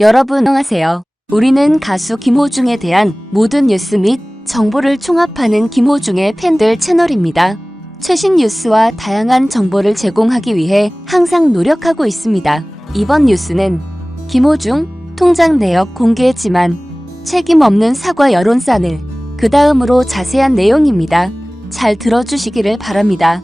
여러분 안녕하세요. 우리는 가수 김호중에 대한 모든 뉴스 및 정보를 총합하는 김호중의 팬들 채널입니다. 최신 뉴스와 다양한 정보를 제공하기 위해 항상 노력하고 있습니다. 이번 뉴스는 김호중 통장 내역 공개했지만 책임 없는 사과 여론산을 그 다음으로 자세한 내용입니다. 잘 들어주시기를 바랍니다.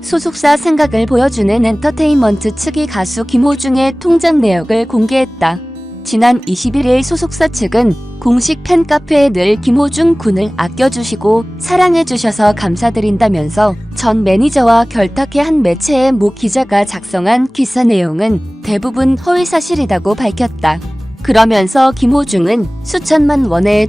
소속사 생각을 보여주는 엔터테인먼트 측이 가수 김호중의 통장 내역을 공개했다. 지난 21일 소속사 측은 공식 팬카페에 늘 김호중 군을 아껴주시고 사랑해주셔서 감사드린다면서 전 매니저와 결탁해 한 매체의 모 기자가 작성한 기사 내용은 대부분 허위사실이라고 밝혔다. 그러면서 김호중은 수천만 원의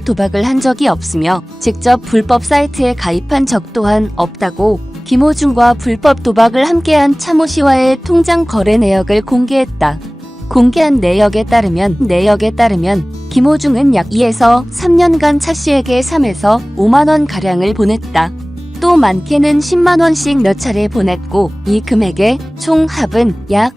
도박을 한 적이 없으며 직접 불법 사이트에 가입한 적 또한 없다고 김호중과 불법 도박을 함께한 차모 씨와의 통장 거래 내역을 공개했다. 공개한 내역에 따르면 내역에 따르면 김호중은 약 2에서 3년간 차 씨에게 3에서 5만 원 가량을 보냈다. 또 많게는 10만 원씩 몇 차례 보냈고 이 금액의 총 합은 약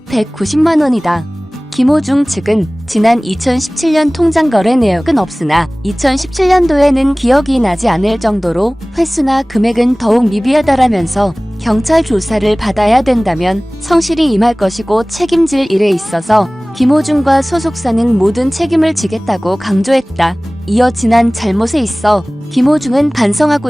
190만 원이다. 김호중 측은 지난 2017년 통장 거래 내역은 없으나 2017년도에는 기억이 나지 않을 정도로 횟수나 금액은 더욱 미비하다라면서 경찰 조사를 받아야 된다면 성실히 임할 것이고 책임질 일에 있어서 김호중과 소속사는 모든 책임을 지겠다고 강조했다. 이어 지난 잘못에 있어 김호중은 반성하고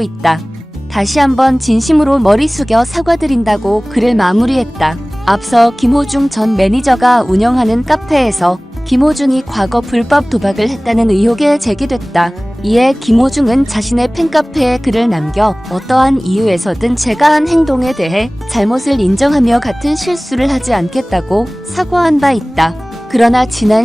있다. 다시 한번 진심으로 머리 숙여 사과드린다고 글을 마무리했다. 앞서 김호중 전 매니저가 운영하는 카페에서 김호중이 과거 불법 도박을 했다는 의혹이 제기됐다. 이에 김호중은 자신의 팬카페에 글을 남겨 어떠한 이유에서든 제가 한 행동에 대해 잘못을 인정하며 같은 실수를 하지 않겠다고 사과한 바 있다. 그러나 지난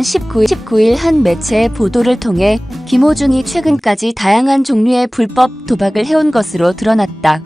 19일, 19일 한 매체의 보도를 통해 김호중이 최근까지 다양한 종류의 불법 도박을 해온 것으로 드러났다.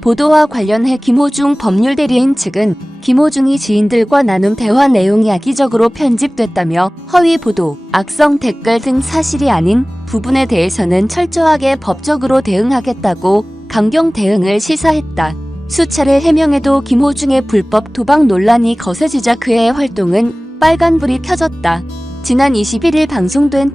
보도와 관련해 김호중 법률대리인 측은 김호중이 지인들과 나눈 대화 내용이 악의적으로 편집됐다며 허위 보도, 악성 댓글 등 사실이 아닌 부분에 대해서는 철저하게 법적으로 대응하겠다고 강경 대응을 시사했다. 수차례 해명에도 김호중의 불법 도박 논란이 거세지자 그의 활동은 빨간불이 켜졌다. 지난 21일 방송된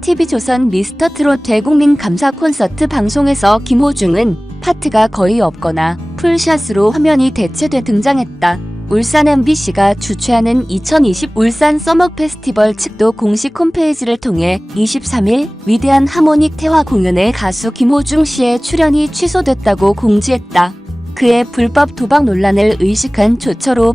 TV조선 미스터트롯 대국민 감사 콘서트 방송에서 김호중은 파트가 거의 없거나 풀샷으로 화면이 대체돼 등장했다. 울산 MBC가 주최하는 2020 울산 서머 페스티벌 측도 공식 홈페이지를 통해 23일 위대한 하모닉 태화 공연에 가수 김호중 씨의 출연이 취소됐다고 공지했다. 그의 불법 도박 논란을 의식한 조처로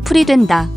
풀이된다.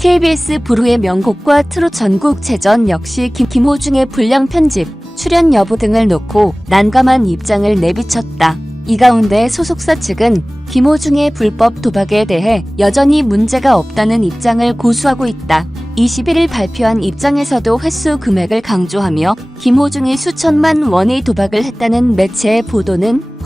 KBS 부르의 명곡과 트롯 전국체전 역시 김, 김호중의 불량 편집, 출연 여부 등을 놓고 난감한 입장을 내비쳤다. 이 가운데 소속사 측은 김호중의 불법 도박에 대해 여전히 문제가 없다는 입장을 고수하고 있다. 21일 발표한 입장에서도 횟수 금액을 강조하며 김호중이 수천만 원의 도박을 했다는 매체의 보도는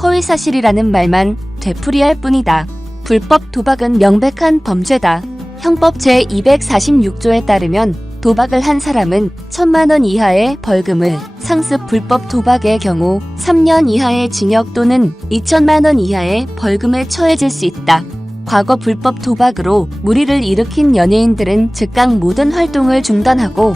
허위사실이라는 말만 되풀이할 뿐이다. 불법 도박은 명백한 범죄다. 형법 제246조에 따르면 도박을 한 사람은 천만 원 이하의 벌금을, 상습 불법 도박의 경우 3년 이하의 징역 또는 2천만 원 이하의 벌금에 처해질 수 있다. 과거 불법 도박으로 무리를 일으킨 연예인들은 즉각 모든 활동을 중단하고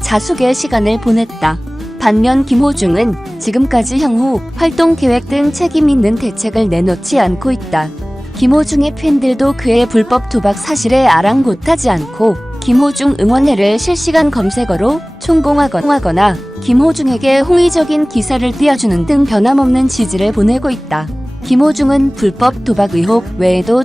자숙의 시간을 보냈다. 반면 김호중은 지금까지 향후 활동 계획 등 책임 있는 대책을 내놓지 않고 있다. 김호중의 팬들도 그의 불법 도박 사실에 아랑곳하지 않고 김호중 응원회를 실시간 검색어로 총공하거나 김호중에게 홍의적인 기사를 띄워주는 등 변함없는 지지를 보내고 있다. 김호중은 불법 도박 의혹 외에도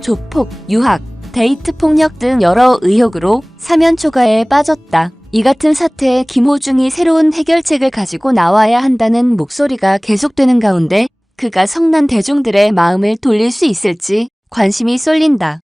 조폭, 유학, 데이트 폭력 등 여러 의혹으로 사면 초과에 빠졌다. 이 같은 사태에 김호중이 새로운 해결책을 가지고 나와야 한다는 목소리가 계속되는 가운데 그가 성난 대중들의 마음을 돌릴 수 있을지 관심이 쏠린다.